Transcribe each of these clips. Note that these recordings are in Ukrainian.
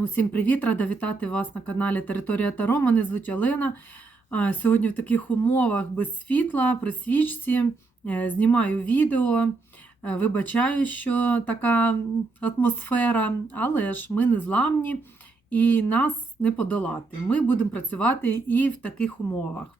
Усім привіт! Рада вітати вас на каналі Територія Таро. Мене звуть Олена. Сьогодні в таких умовах без світла, при свічці. е, Знімаю відео. Е, Вибачаю, що така атмосфера, але ж ми не зламні і нас не подолати. Ми будемо працювати і в таких умовах.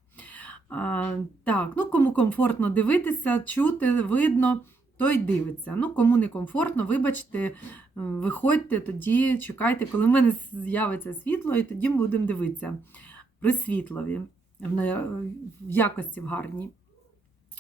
Так, ну кому комфортно дивитися, чути, видно, той дивиться. Ну, кому не комфортно, вибачте, виходьте тоді, чекайте, коли в мене з'явиться світло, і тоді ми будемо дивитися при світлові, в в якості в гарній.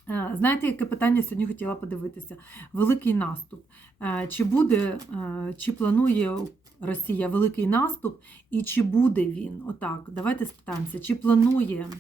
Е, Знаєте, яке питання сьогодні хотіла подивитися? Великий наступ. Е, Чи буде, е, чи планує Росія великий наступ, і чи буде він? Отак, давайте спитаємося, чи планує,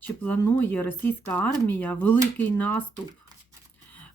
чи планує російська армія великий наступ е,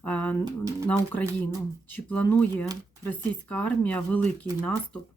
на Україну? Чи планує російська армія великий наступ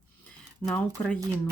на Україну?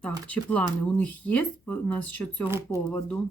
Так, чи плани у них є на що цього поводу?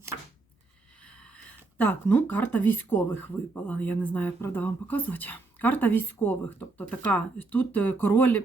Так, ну, карта військових випала. Я не знаю, як правда вам показувати. Карта військових, тобто така, тут е, король е,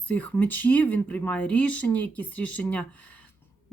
цих мечів, він приймає рішення, якісь рішення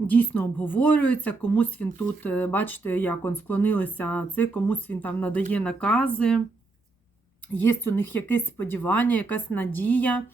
дійсно обговорюються, комусь він тут, е, бачите, як он склонилися, це комусь він там надає накази. Є у них якесь сподівання, якась надія,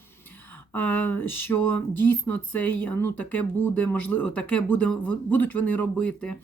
що дійсно цей, ну, таке буде, можливо, таке буде, будуть вони робити.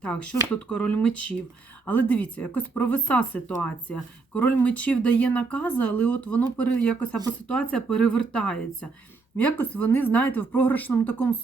Так, що ж тут король мечів? Але дивіться, якось провиса ситуація. Король мечів дає накази, але от воно якось або ситуація перевертається. Якось вони, знаєте, в програшному такому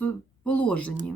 положенні.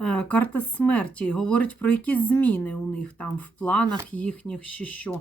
Е, Карта смерті говорить про якісь зміни у них там в планах їхніх чи що.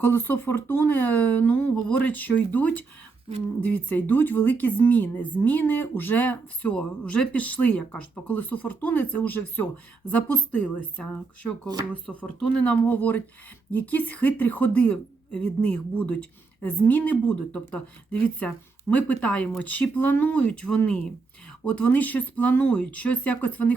Колесо фортуни е, ну, говорить, що йдуть, дивіться, йдуть великі зміни. Зміни вже все, вже пішли, як кажуть. По колесу фортуни це вже все, запустилося. Що колесо фортуни нам говорить, якісь хитрі ходи від них будуть, зміни будуть. Тобто, дивіться, ми питаємо, чи планують вони. От вони щось планують, щось якось вони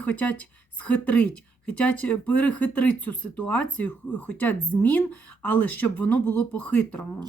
хочуть схитрити, хочуть перехитрити цю ситуацію, хочуть змін, але щоб воно було по-хитрому.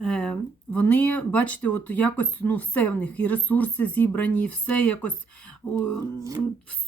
Е, Вони, бачите, от якось ну, все в них, і ресурси зібрані, і все якось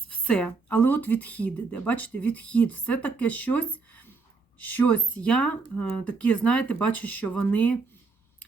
все. Але от відхід іде, бачите, відхід, все таке щось, щось. Я е, таке, знаєте, бачу, що вони.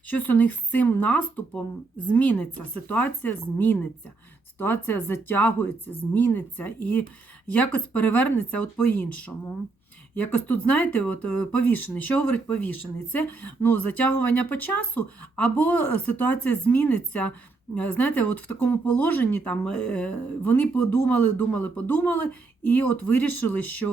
Щось у них з цим наступом зміниться, ситуація зміниться, ситуація затягується, зміниться і якось перевернеться от по-іншому. Якось тут, знаєте, от е, повішений. Що говорить повішений? Це ну, затягування по часу, або ситуація зміниться. Е, Знаєте, от в такому положенні там е, вони подумали, думали, подумали, і от вирішили, що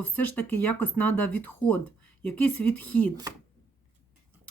все ж таки якось треба відход, якийсь відхід.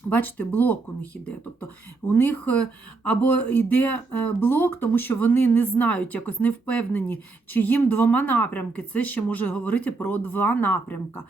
Бачите, блок у них іде. Тобто у них е, або йде е, блок, тому що вони не знають, якось не впевнені, чи їм двома напрямки. Це ще може говорити про два напрямка.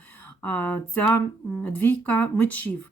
Ця двійка мечів.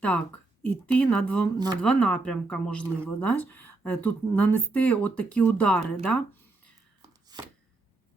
Так, іти на два, на два напрямка, можливо. Да? Е, Тут нанести от такі удари. Да?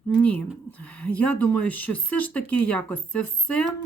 Ні, я думаю, що все ж таки якось це все.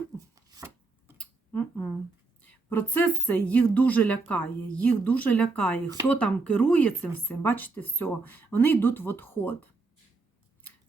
Процес цей їх дуже лякає, їх дуже лякає. Хто там керує цим всім, бачите, все, вони йдуть в отход.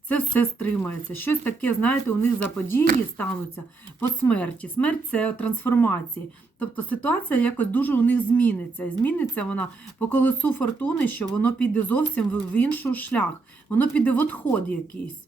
Це все стримається. Щось таке, знаєте, у них за події стануться по смерті. Смерть це трансформації. Тобто ситуація якось дуже у них зміниться. І зміниться вона по колесу фортуни, що воно піде зовсім в інший шлях. Воно піде в отход якийсь.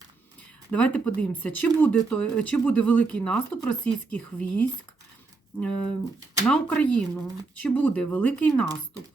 Давайте подивимося, чи буде, то, чи буде великий наступ російських військ на Україну. Чи буде великий наступ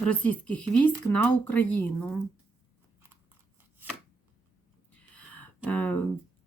російських військ на Україну? Е,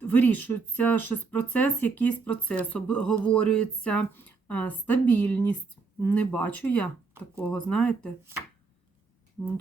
Вирішується щось процес, якийсь процес, обговорюється е, стабільність. Не бачу я такого, знаєте.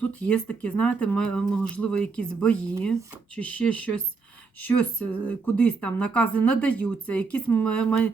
Тут є такі, знаєте, можливо, якісь бої, чи ще щось, щось е, кудись там накази надаються, якісь м-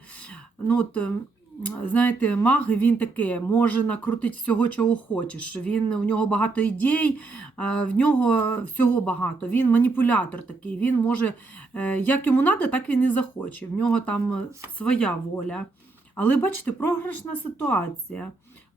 ну, от, ем, знаєте, маг, він таке може накрутити всього, чого хочеш. Він, у нього багато ідей, е, в нього всього багато. Він маніпулятор такий, він може, е, як йому треба, так він і захоче. В нього там своя воля. Але бачите, програшна ситуація.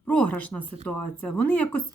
Програшна ситуація. Вони якось.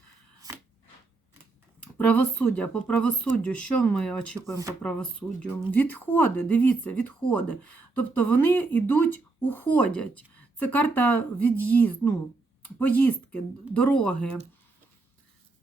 Правосуддя, по правосуддю, що ми очікуємо по правосуддю? Відходи, дивіться, відходи. Тобто вони йдуть, уходять. Це карта від'їзд, ну, поїздки, дороги.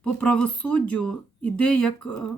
По правосуддю іде як е,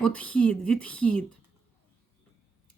отхід, відхід.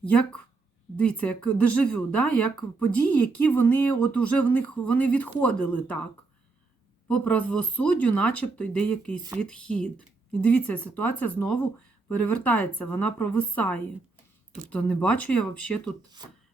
Як, дивіться, як дежавю, да? як події, які вони от уже в них вони відходили так. По правосуддю, начебто, йде якийсь відхід. І дивіться, ситуація знову перевертається, вона провисає. Тобто не бачу я взагалі тут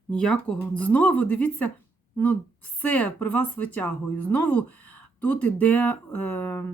ніякого. Знову, дивіться, ну, все при вас витягую. Знову тут іде е,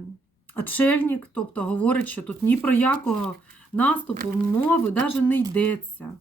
очельник, тобто говорить, що тут ні про якого наступу мови навіть не йдеться.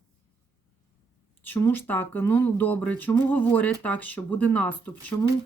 Чому ж так? Ну, добре, чому говорять так, що буде наступ? Чому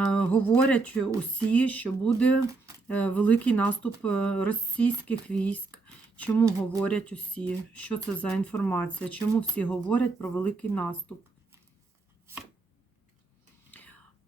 говорять усі, що буде е, великий наступ е, російських військ? Чому говорять усі? Що це за інформація? Чому всі говорять про великий наступ?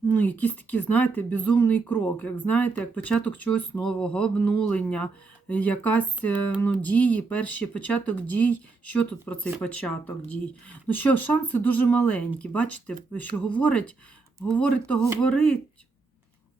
Ну, якийсь такий, знаєте, безумний крок, як знаєте, як початок чогось нового, обнулення, якась е, ну, дії, перший початок дій. Що тут про цей початок дій? Ну що, шанси дуже маленькі. Бачите, що говорить, говорить, то говорить.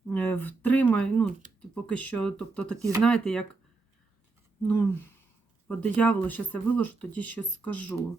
Е, Втримай, ну, поки що, тобто такий, знаєте, як, ну, по дияволу, зараз я виложу, тоді щось скажу.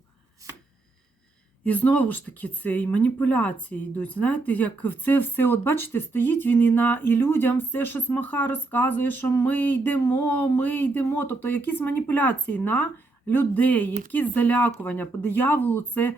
І знову ж таки це і маніпуляції йдуть. Знаєте, як це все, от бачите, стоїть він і на і людям все щось маха розказує, що ми йдемо, ми йдемо. Тобто якісь маніпуляції на людей, якісь залякування. По дияволу це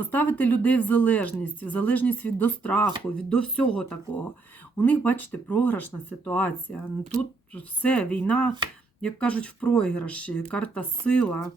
поставити людей в залежність, в залежність від до страху, від до всього такого. У них, бачите, програшна ситуація. Ну, Тут все, війна, як кажуть, в проіграші, карта сила.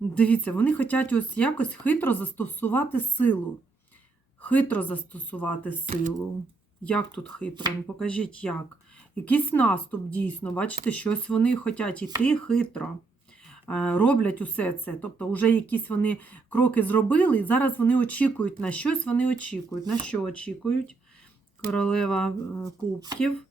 Дивіться, вони хочуть ось якось хитро застосувати силу. Хитро застосувати силу. Як тут хитро? Ну, покажіть, як. Якийсь наступ дійсно, бачите, щось вони хочуть йти хитро. Е, Роблять усе це. Тобто, вже якісь вони кроки зробили, і зараз вони очікують на щось, вони очікують. На що очікують? Королева е, кубків,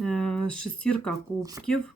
е, шестірка кубків.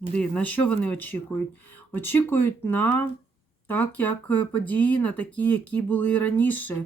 Ди, на що вони очікують? Очікують на так, як події, на такі, які були раніше.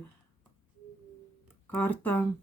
Карта.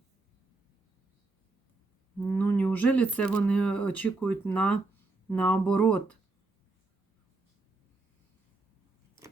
Ну, неужели це вони очікують на наоборот?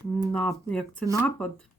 На, як це напад?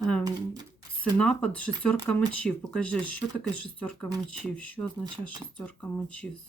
Ем, це напад шестерка мечів. Покажи, що таке шестерка мечів? Що означає шестерка мечів?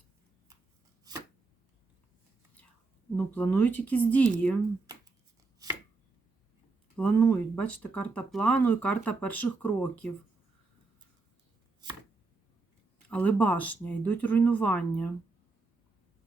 Ну, планують якісь дії. Планують, бачите, карта плану і карта перших кроків. Але башня, йдуть руйнування.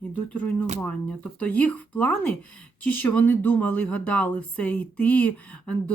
Йдуть руйнування. Тобто їх плани, ті, що вони думали, гадали, все йти,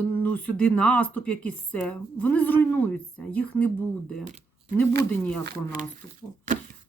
ну, сюди наступ, якийсь все, вони зруйнуються, їх не буде. Не буде ніякого наступу.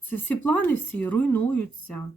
Це всі плани всі руйнуються.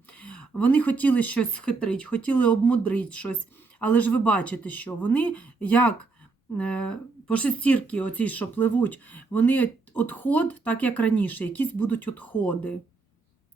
Вони хотіли щось схитрити, хотіли обмудрити щось. Але ж ви бачите, що вони, як е, по шестірки, оці, що пливуть, вони відход, так як раніше, якісь будуть відходи.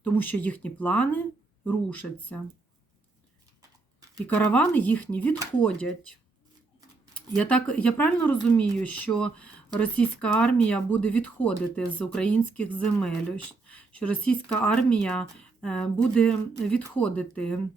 Тому що їхні плани рушаться. І каравани їхні відходять. Я так, я правильно розумію, що російська армія буде відходити з українських земель, що російська армія е, буде відходити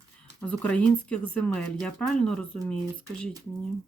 з українських земель. Я правильно розумію? Скажіть мені.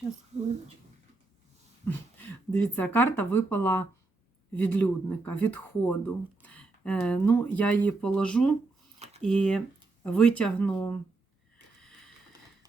Зараз хвилиночку. Дивіться, карта випала відлюдника, відходу. Е, ну, я її положу і витягну.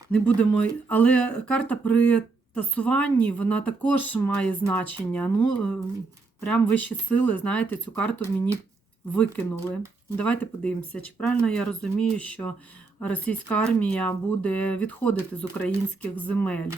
Не будемо, але карта при тасуванні, вона також має значення. Ну, е, прям вищі сили, знаєте, цю карту мені викинули. Давайте подивимося, чи правильно я розумію, що російська армія буде відходити з українських земель.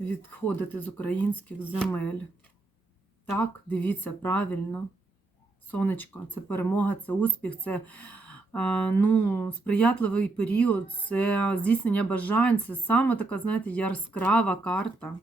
Відходити з українських земель. Так, дивіться, правильно. Сонечко, це перемога, це успіх, це ну, сприятливий період, це здійснення бажань, це саме така, знаєте, яскрава карта.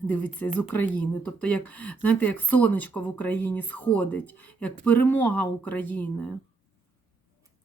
Дивіться, з України. Тобто, як, знаєте, як сонечко в Україні сходить, як перемога України.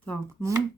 Так, ну.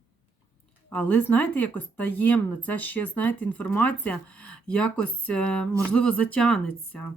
Але, знаєте, якось таємно, ця ще, знаєте, інформація якось, е, можливо, затягнеться.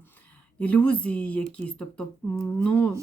Ілюзії якісь, тобто, ну,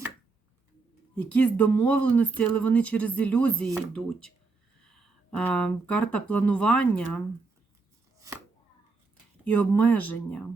якісь домовленості, але вони через ілюзії йдуть. Е, Карта планування і обмеження.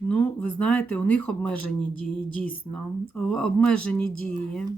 Ну, ви знаєте, у них обмежені дії, дійсно. Обмежені дії.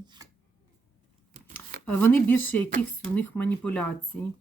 Вони більше якихось у них маніпуляцій.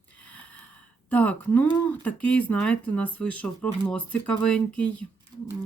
Так, ну, такий, знаєте, у нас вийшов прогноз цікавенький.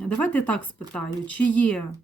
Давайте так спитаю, чи є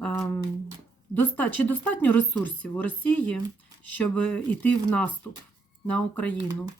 ем, доста- чи достатньо ресурсів у Росії, щоб йти в наступ на Україну,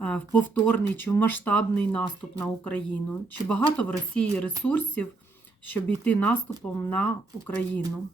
Е, в повторний чи в масштабний наступ на Україну? Чи багато в Росії ресурсів, щоб йти наступом на Україну?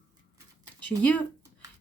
Чи є,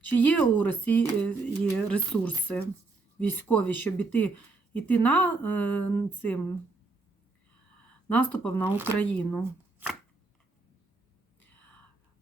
чи є у Росії ресурси військові, щоб іти, йти на е, цим наступом на Україну?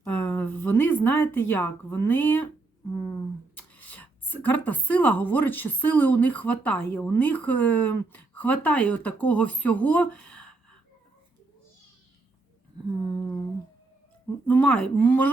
Е, Вони, знаєте як, вони. Карта сила говорить, що сили у них хватає. У них е, хватає такого всього. М, мають,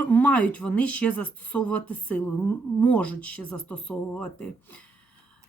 мають вони ще застосовувати силу, можуть ще застосовувати.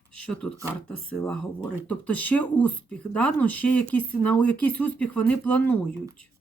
Що тут карта сила говорить? Тобто ще успіх, да? ну, ще якийсь, на якийсь успіх вони планують.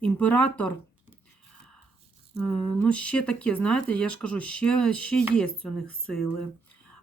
Імператор. Е, Ну, ще таке, знаєте, я ж кажу, ще, ще є у них сили.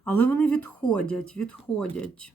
Але вони відходять, відходять.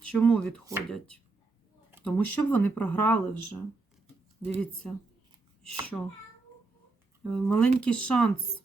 Чому відходять? Тому що вони програли вже. Дивіться, що? Е, Маленький шанс.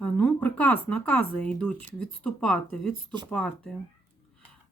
Е, Ну, приказ, накази йдуть відступати, відступати.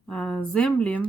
Е, Землі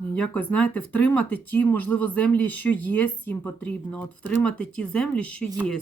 якось, знаєте, втримати ті, можливо, землі, що є, їм потрібно. От втримати ті землі, що є.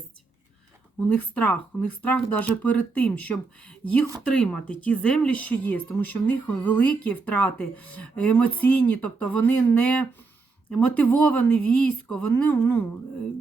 У них страх. У них страх навіть перед тим, щоб їх втримати, ті землі, що є, тому що в них великі втрати емоційні, тобто вони не мотивоване військо, вони, ну, е,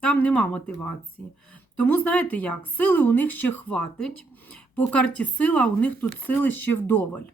там нема мотивації. Тому, знаєте як, сили у них ще хватить. По карті сила у них тут сили ще вдоволь.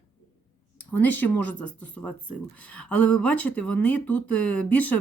Вони ще можуть застосувати силу. Але ви бачите, вони тут е, більше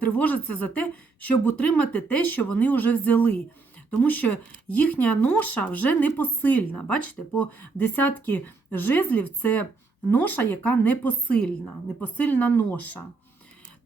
тривожаться за те, щоб утримати те, що вони вже взяли. Тому що їхня ноша вже не посильна. Бачите, по десятки жезлів це ноша, яка непосильна, непосильна ноша.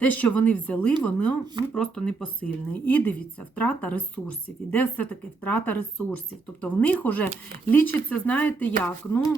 Те, що вони взяли, воно ну, просто непосильне. І дивіться, втрата ресурсів. Іде все-таки втрата ресурсів. Тобто в них вже лічиться, знаєте як? Ну,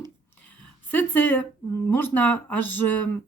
все це можна аж е,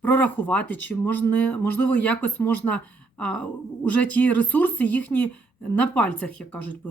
прорахувати, чи можна, можливо, якось можна а, уже ті ресурси їхні на пальцях, як кажуть,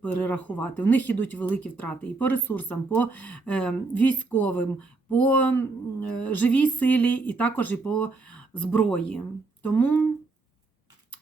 перерахувати. У них ідуть великі втрати і по ресурсам, по е, військовим, по е, живій силі, і також і по зброї. Тому,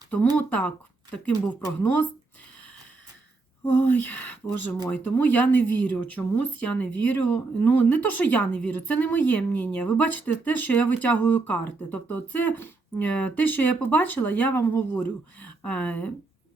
тому так, таким був прогноз. Ой, Боже мой, тому я не вірю чомусь, я не вірю. Ну, не то, що я не вірю, це не моє мнення. Ви бачите те, що я витягую карти. Тобто, це е, те, що я побачила, я вам говорю. Е,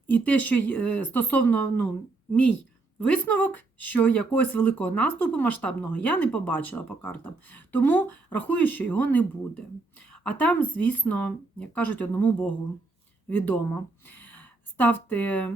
І те, що е, стосовно ну, мій висновок, що якогось великого наступу масштабного я не побачила по картам. Тому рахую, що його не буде. А там, звісно, як кажуть, одному Богу відомо. Ставте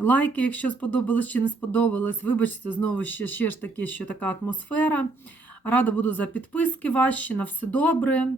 лайки, якщо сподобалось чи не сподобалось. Вибачте, знову ще, ще ж таки, що така атмосфера. Рада буду за підписки ваші, на все добре.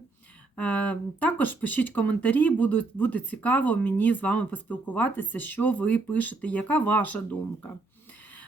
Е, Також пишіть коментарі, буде, буде цікаво мені з вами поспілкуватися, що ви пишете, яка ваша думка.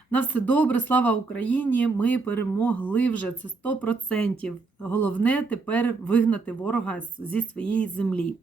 На все добре, слава Україні! Ми перемогли вже це 100%. Головне тепер вигнати ворога зі своєї землі.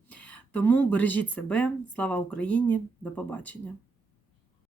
Тому бережіть себе, слава Україні, до побачення.